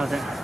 好的。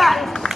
哎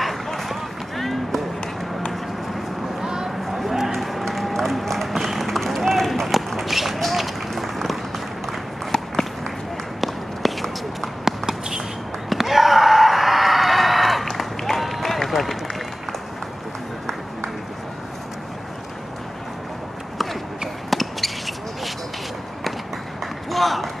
あ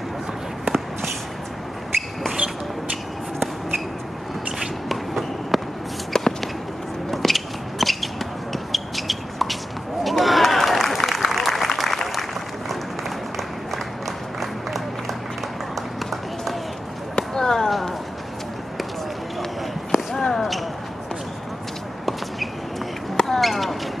快啊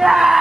Yeah!